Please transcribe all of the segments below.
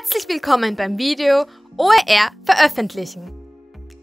Herzlich willkommen beim Video OER veröffentlichen.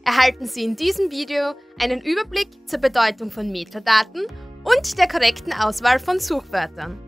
Erhalten Sie in diesem Video einen Überblick zur Bedeutung von Metadaten und der korrekten Auswahl von Suchwörtern.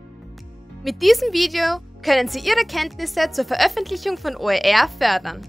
Mit diesem Video können Sie Ihre Kenntnisse zur Veröffentlichung von OER fördern.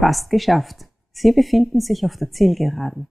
Fast geschafft. Sie befinden sich auf der Zielgeraden.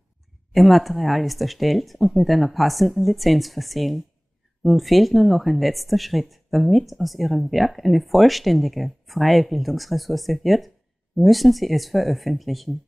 Ihr Material ist erstellt und mit einer passenden Lizenz versehen. Nun fehlt nur noch ein letzter Schritt. Damit aus Ihrem Werk eine vollständige, freie Bildungsressource wird, müssen Sie es veröffentlichen.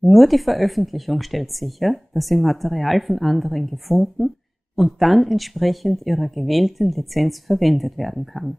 Nur die Veröffentlichung stellt sicher, dass Ihr Material von anderen gefunden und dann entsprechend Ihrer gewählten Lizenz verwendet werden kann.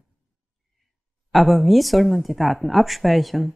Aber wie soll man die Daten abspeichern?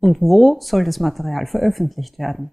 Und wo soll das Material veröffentlicht werden?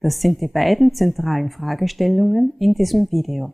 Das sind die beiden zentralen Fragestellungen in diesem Video.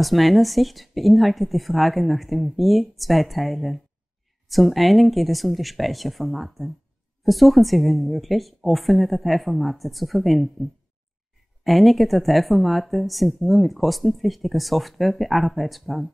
Aus meiner Sicht beinhaltet die Frage nach dem Wie zwei Teile. Zum einen geht es um die Speicherformate. Versuchen Sie, wenn möglich, offene Dateiformate zu verwenden. Einige Dateiformate sind nur mit kostenpflichtiger Software bearbeitbar.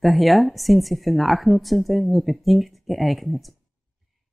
Daher sind sie für Nachnutzende nur bedingt geeignet.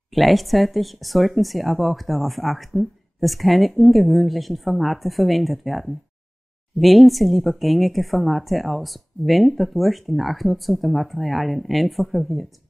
Gleichzeitig sollten Sie aber auch darauf achten, dass keine ungewöhnlichen Formate verwendet werden. Wählen Sie lieber gängige Formate aus, wenn dadurch die Nachnutzung der Materialien einfacher wird.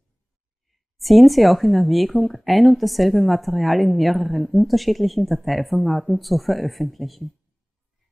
Ziehen Sie auch in Erwägung, ein und dasselbe Material in mehreren unterschiedlichen Dateiformaten zu veröffentlichen.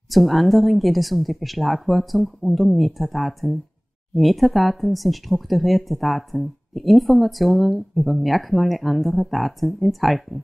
Zum anderen geht es um die Beschlagwortung und um Metadaten. Metadaten sind strukturierte Daten, die Informationen über Merkmale anderer Daten enthalten.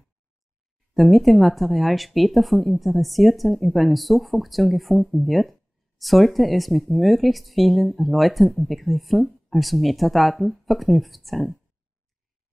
Damit im Material später von Interessierten über eine Suchfunktion gefunden wird, sollte es mit möglichst vielen erläuternden Begriffen, also Metadaten, verknüpft sein.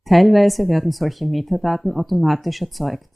Teilweise werden solche Metadaten automatisch erzeugt.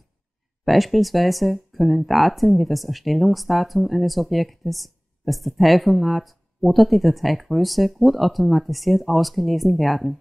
Beispielsweise können Daten wie das Erstellungsdatum eines Objektes, das Dateiformat oder die Dateigröße gut automatisiert ausgelesen werden.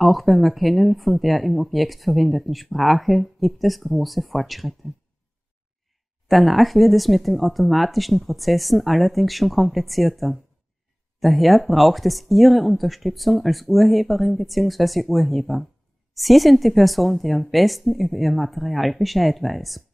Auch beim Erkennen von der im Objekt verwendeten Sprache gibt es große Fortschritte. Danach wird es mit den automatischen Prozessen allerdings schon komplizierter. Daher braucht es Ihre Unterstützung als Urheberin bzw. Urheber. Sie sind die Person, die am besten über Ihr Material Bescheid weiß.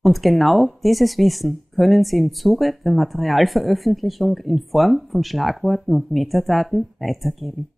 Und genau dieses Wissen können Sie im Zuge der Materialveröffentlichung in Form von Schlagworten und Metadaten weitergeben.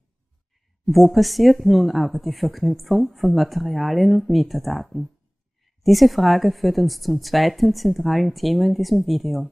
Wo passiert nun aber die Verknüpfung von Materialien und Metadaten? Diese Frage führt uns zum zweiten zentralen Thema in diesem Video.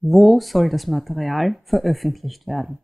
Wo soll das Material veröffentlicht werden?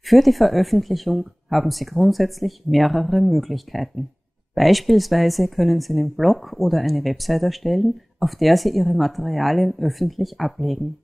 Für die Veröffentlichung haben Sie grundsätzlich mehrere Möglichkeiten. Beispielsweise können Sie einen Blog oder eine Website erstellen, auf der Sie Ihre Materialien öffentlich ablegen.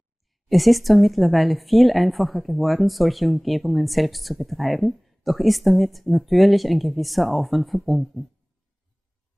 Es ist zwar mittlerweile viel einfacher geworden, solche Umgebungen selbst zu betreiben, doch ist damit natürlich ein gewisser Aufwand verbunden.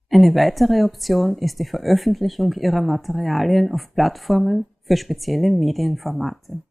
Eine weitere Option ist die Veröffentlichung ihrer Materialien auf Plattformen für spezielle Medienformate.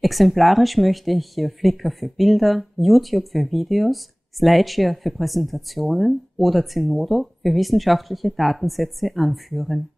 Exemplarisch möchte ich hier Flickr für Bilder, YouTube für Videos, Slideshare für Präsentationen oder Zenodo für wissenschaftliche Datensätze anführen.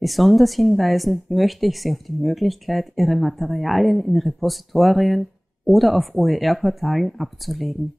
Besonders hinweisen möchte ich Sie auf die Möglichkeit, Ihre Materialien in Repositorien oder auf OER-Portalen abzulegen.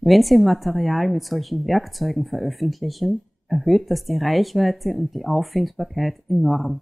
Wenn Sie Material mit solchen Werkzeugen veröffentlichen, erhöht das die Reichweite und die Auffindbarkeit enorm.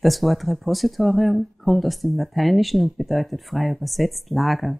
Das Wort Repositorium kommt aus dem Lateinischen und bedeutet frei übersetzt Lager.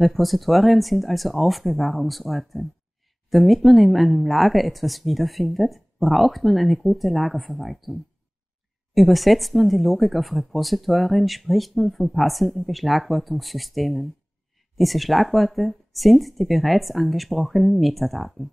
Repositorien sind also Aufbewahrungsorte. Damit man in einem Lager etwas wiederfindet, braucht man eine gute Lagerverwaltung. Übersetzt man die Logik auf Repositorien, spricht man von passenden Beschlagwortungssystemen. Diese Schlagworte sind die bereits angesprochenen Metadaten.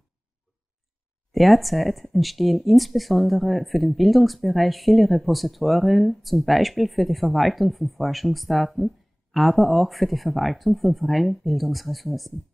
Derzeit entstehen insbesondere für den Bildungsbereich viele Repositorien, zum Beispiel für die Verwaltung von Forschungsdaten, aber auch für die Verwaltung von freien Bildungsressourcen.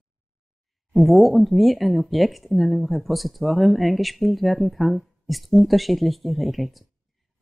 Wo und wie ein Objekt in einem Repositorium eingespielt werden kann, ist unterschiedlich geregelt.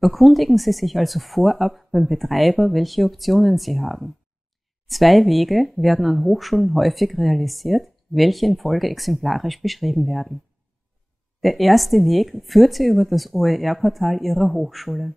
Erkundigen Sie sich also vorab beim Betreiber, welche Optionen Sie haben. Zwei Wege werden an Hochschulen häufig realisiert, welche in Folge exemplarisch beschrieben werden. Der erste Weg führt Sie über das OER-Portal Ihrer Hochschule.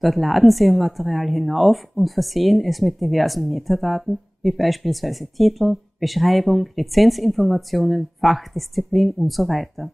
Dort laden Sie Ihr Material hinauf und versehen es mit diversen Metadaten, wie beispielsweise Titel, Beschreibung, Lizenzinformationen, Fachdisziplin und so weiter.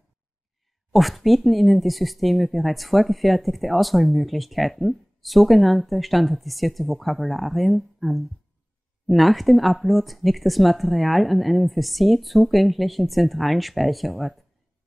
Oft bieten Ihnen die Systeme bereits vorgefertigte Auswahlmöglichkeiten, sogenannte standardisierte Vokabularien, an. Nach dem Upload liegt das Material an einem für Sie zugänglichen zentralen Speicherort,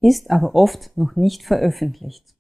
ist aber oft noch nicht veröffentlicht.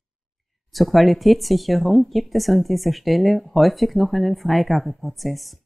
Zur Qualitätssicherung gibt es an dieser Stelle häufig noch einen Freigabeprozess.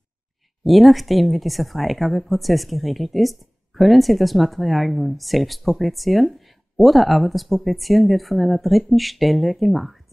Je nachdem, wie dieser Freigabeprozess geregelt ist, können Sie das Material nun selbst publizieren oder aber das Publizieren wird von einer dritten Stelle gemacht.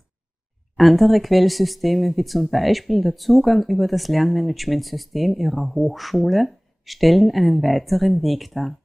Andere Quellsysteme, wie zum Beispiel der Zugang über das Lernmanagementsystem Ihrer Hochschule, stellen einen weiteren Weg dar.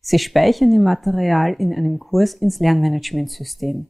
Sie speichern Ihr Material in einem Kurs ins Lernmanagementsystem.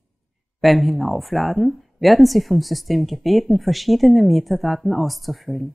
Beim Hinaufladen werden Sie vom System gebeten, verschiedene Metadaten auszufüllen.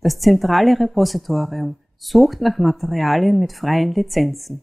Das zentrale Repositorium sucht nach Materialien mit freien Lizenzen.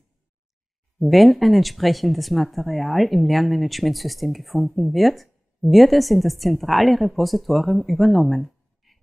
Wenn ein entsprechendes Material im Lernmanagementsystem gefunden wird, wird es in das zentrale Repositorium übernommen.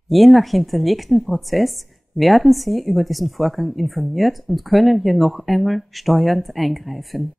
Je nach hinterlegten Prozess werden Sie über diesen Vorgang informiert und können hier noch einmal steuernd eingreifen.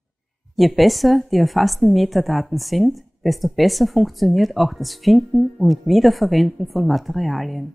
Je besser die erfassten Metadaten sind, desto besser funktioniert auch das Finden und Wiederverwenden von Materialien.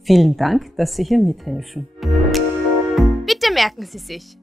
Vielen Dank, dass Sie hier mithelfen. Bitte merken Sie sich,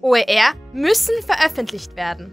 OER müssen veröffentlicht werden.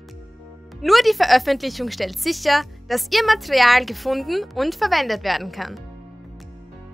Nur die Veröffentlichung stellt sicher, dass Ihr Material gefunden und verwendet werden kann.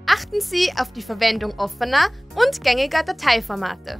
Achten Sie auf die Verwendung offener und gängiger Dateiformate.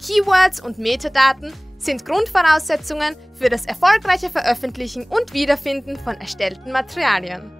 Keywords und Metadaten sind Grundvoraussetzungen für das erfolgreiche Veröffentlichen und Wiederfinden von erstellten Materialien.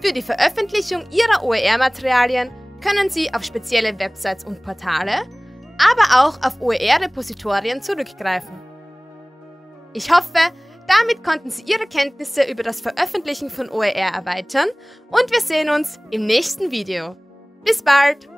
Für die Veröffentlichung Ihrer OER-Materialien können Sie auf spezielle Websites und Portale, aber auch auf OER-Repositorien zurückgreifen. Ich hoffe, damit konnten Sie Ihre Kenntnisse über das Veröffentlichen von OER erweitern und wir sehen uns im nächsten Video. Bis bald!